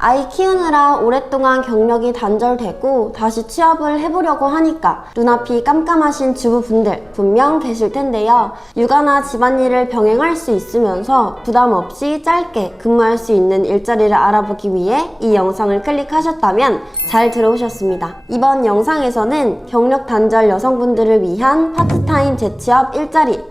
아이 키우느라 오랫동안 경력이 단절되고 다시 취업을 해보려고 하니까 눈앞이 깜깜하신 주부분들 분명 계실 텐데요. 육아나 집안일을 병행할 수 있으면서 부담 없이 짧게 근무할 수 있는 일자리를 알아보기 위해 이 영상을 클릭하셨다면 잘 들어오셨습니다. 이번 영상에서는 경력 단절 여성분들을 위한 파트타임 재취업 일자리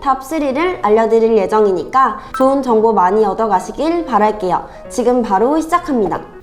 탑3를 알려드릴 예정이니까 좋은 정보 많이 얻어가시길 바랄게요. 지금 바로 시작합니다.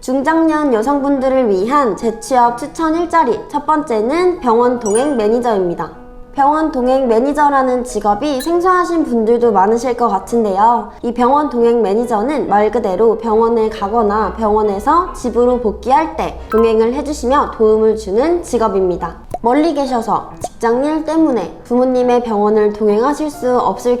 중장년 여성분들을 위한 재취업 추천 일자리 첫 번째는 병원 동행 매니저입니다. 병원 동행 매니저라는 직업이 생소하신 분들도 많으실 것 같은데요. 이 병원 동행 매니저는 말 그대로 병원에 가거나 병원에서 집으로 복귀할 때 동행을 해주시며 도움을 주는 직업입니다. 멀리 계셔서 직장일 때문에 부모님의 병원을 동행하실 수 없을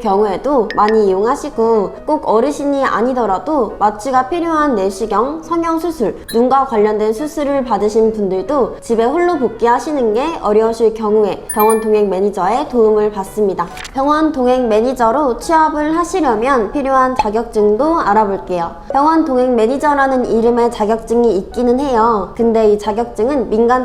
경우에도 많이 이용하시고 꼭 어르신이 아니더라도 마취가 필요한 내시경, 성형수술, 눈과 관련된 수술을 받으신 분들도 집에 홀로 복귀하시는 게 어려우실 경우에 병원 동행 매니저의 도움을 받습니다. 병원 동행 매니저로 취업을 하시려면 필요한 자격증도 알아볼게요. 병원 동행 매니저라는 이름의 자격증이 있기는 해요. 근데 이 자격증은 민간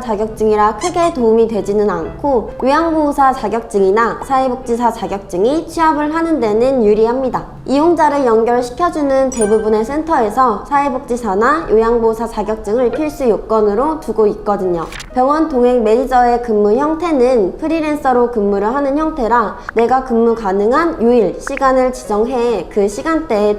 자격증이라 크게 도움이 되지는 않고 요양보호사 자격증이나 사회복지사 자격증이 취업을 하는 데는 유리합니다. 이용자를 연결시켜주는 대부분의 센터에서 사회복지사나 요양보호사 자격증을 필수 요건으로 두고 있거든요. 병원 동행 매니저의 근무 형태는 프리랜서로 근무를 하는 형태라 내가 근무 가능한 요일, 시간을 지정해 그 시간대에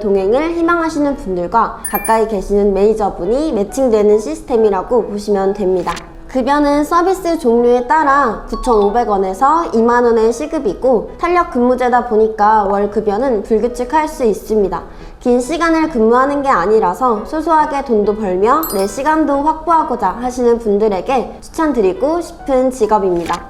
동행을 희망하시는 분들과 가까이 계시는 매니저분이 매칭되는 시스템이라고 보시면 됩니다. 급여는 서비스 종류에 따라 9,500원에서 2만원의 시급이고 탄력 근무제다 보니까 월 급여는 불규칙할 수 있습니다. 긴 시간을 근무하는 게 아니라서 소소하게 돈도 벌며 내 시간도 확보하고자 하시는 분들에게 추천드리고 싶은 직업입니다.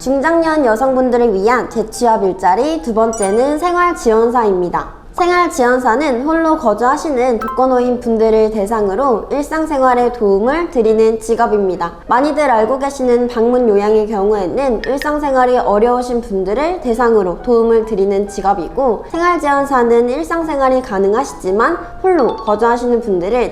중장년 여성분들을 위한 재취업 일자리 두 번째는 생활지원사입니다. 생활지원사는 홀로 거주하시는 독거노인 분들을 대상으로 일상생활에 도움을 드리는 직업입니다. 많이들 알고 계시는 방문 요양의 경우에는 일상생활이 어려우신 분들을 대상으로 도움을 드리는 직업이고 생활지원사는 일상생활이 가능하시지만 홀로 거주하시는 분들을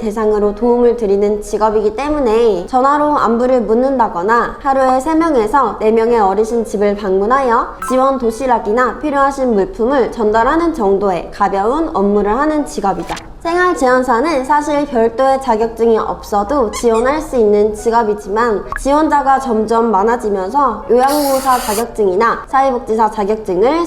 대상으로 도움을 드리는 직업이기 때문에 전화로 안부를 묻는다거나 하루에 3명에서 4명의 어르신 집을 방문하여 지원 도시락이나 필요하신 물품을 전달하는 정도의 가 벼운 업무를 하는 직업이다. 생활지원사는 사실 별도의 자격증이 없어도 지원할 수 있는 직업이지만 지원자가 점점 많아지면서 요양보호사 자격증이나 사회복지사 자격증을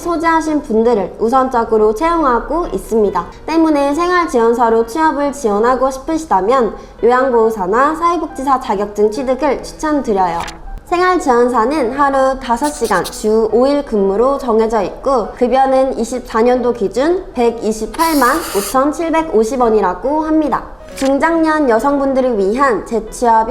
소지하신 분들을 우선적으로 채용하고 있습니다. 때문에 생활지원사로 취업을 지원하고 싶으시다면 요양보호사나 사회복지사 자격증 취득을 추천드려요. 생활지원사는 하루 5시간 주 5일 근무로 정해져 있고 급여는 24년도 기준 128만 5,750원이라고 합니다. 중장년 여성분들을 위한 재취업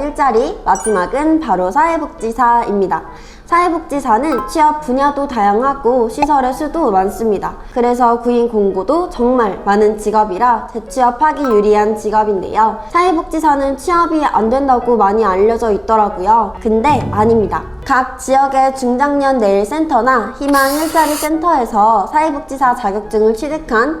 일자리 마지막은 바로 사회복지사입니다. 사회복지사는 취업 분야도 다양하고 시설의 수도 많습니다. 그래서 구인 공고도 정말 많은 직업이라 재취업하기 유리한 직업인데요. 사회복지사는 취업이 안 된다고 많이 알려져 있더라고요. 근데 아닙니다. 각 지역의 중장년 내일 센터나 희망 일자리 센터에서 사회복지사 자격증을 취득한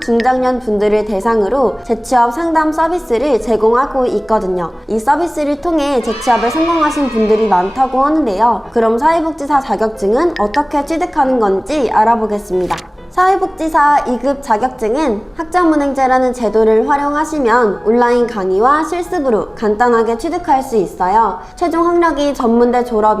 중장년 분들을 대상으로 재취업 상담 서비스를 제공하고 있거든요. 이 서비스를 통해 재취업에 성공하신 분들이 많다고 하는데요. 그럼 사회복지사 자격증은 어떻게 취득하는 건지 알아보겠습니다. 사회복지사 2급 자격증은 학점은행제라는 제도를 활용하시면 온라인 강의와 실습으로 간단하게 취득할 수 있어요. 최종 학력이 전문대 졸업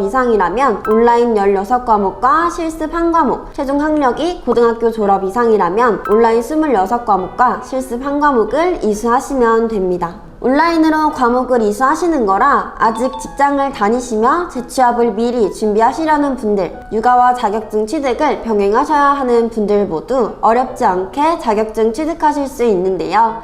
이상이라면 온라인 16과목과 실습 1과목, 최종 학력이 고등학교 졸업 이상이라면 온라인 26과목과 실습 1과목을 이수하시면 됩니다. 온라인으로 과목을 이수하시는 거라 아직 직장을 다니시며 재취업을 미리 준비하시려는 분들, 육아와 자격증 취득을 병행하셔야 하는 분들 모두 어렵지 않게 자격증 취득하실 수 있는데요.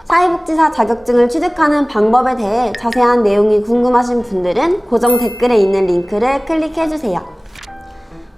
사회복지사 자격증을 취득하는 방법에 대해 자세한 내용이 궁금하신 분들은 고정 댓글에 있는 링크를 클릭해주세요.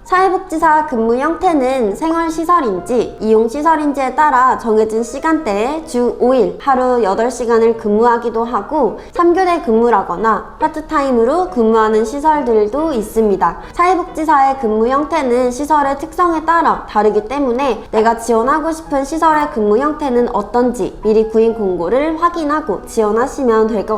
사회복지사 근무 형태는 생활시설인지 이용시설인지에 따라 정해진 시간대에 주 5일 하루 8시간을 근무하기도 하고 3교대 근무라거나 파트타임으로 근무하는 시설들도 있습니다. 사회복지사의 근무 형태는 시설의 특성에 따라 다르기 때문에 내가 지원하고 싶은 시설의 근무 형태는 어떤지 미리 구인 공고를 확인하고 지원하시면 될 것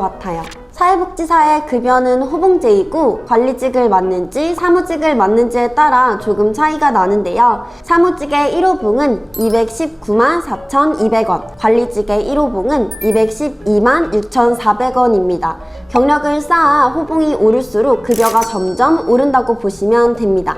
같아요. 사회복지사의 급여는 호봉제이고 관리직을 맡는지 사무직을 맡는지에 따라 조금 차이가 나는데요. 사무직의 1호봉은 219만 4,200원, 관리직의 1호봉은 212만 6,400원입니다. 경력을 쌓아 호봉이 오를수록 급여가 점점 오른다고 보시면 됩니다.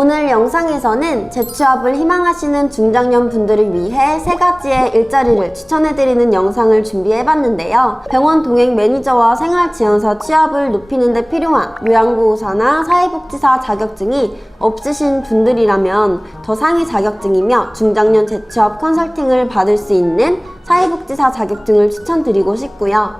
오늘 영상에서는 재취업을 희망하시는 중장년 분들을 위해 세 가지의 일자리를 추천해드리는 영상을 준비해봤는데요. 병원 동행 매니저와 생활지원사 취업을 높이는 데 필요한 요양보호사나 사회복지사 자격증이 없으신 분들이라면 더 상위 자격증이며 중장년 재취업 컨설팅을 받을 수 있는 사회복지사 자격증을 추천드리고 싶고요.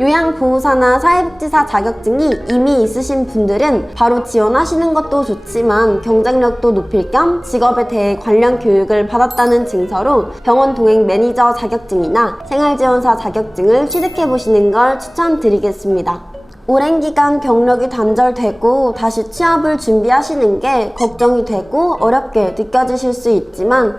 요양보호사나 사회복지사 자격증이 이미 있으신 분들은 바로 지원하시는 것도 좋지만 경쟁력도 높일 겸 직업에 대해 관련 교육을 받았다는 증서로 병원 동행 매니저 자격증이나 생활지원사 자격증을 취득해 보시는 걸 추천드리겠습니다. 오랜 기간 경력이 단절되고 다시 취업을 준비하시는 게 걱정이 되고 어렵게 느껴지실 수 있지만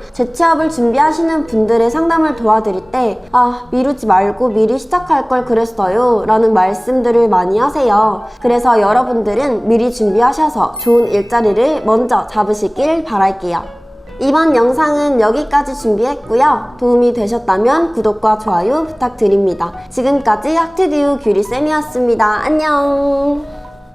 재취업을 준비하시는 분들의 상담을 도와드릴 때 아, 미루지 말고 미리 시작할 걸 그랬어요 라는 말씀들을 많이 하세요. 그래서 여러분들은 미리 준비하셔서 좋은 일자리를 먼저 잡으시길 바랄게요. 이번 영상은 여기까지 준비했고요. 도움이 되셨다면 구독과 좋아요 부탁드립니다. 지금까지 학트듀 규리쌤이었습니다. 안녕!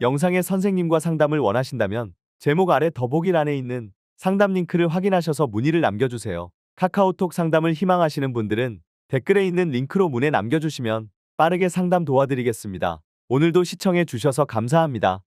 영상의 선생님과 상담을 원하신다면 제목 아래 더보기란에 있는 상담 링크를 확인하셔서 문의를 남겨주세요. 카카오톡 상담을 희망하시는 분들은 댓글에 있는 링크로 문의 남겨주시면 빠르게 상담 도와드리겠습니다. 오늘도 시청해 주셔서 감사합니다.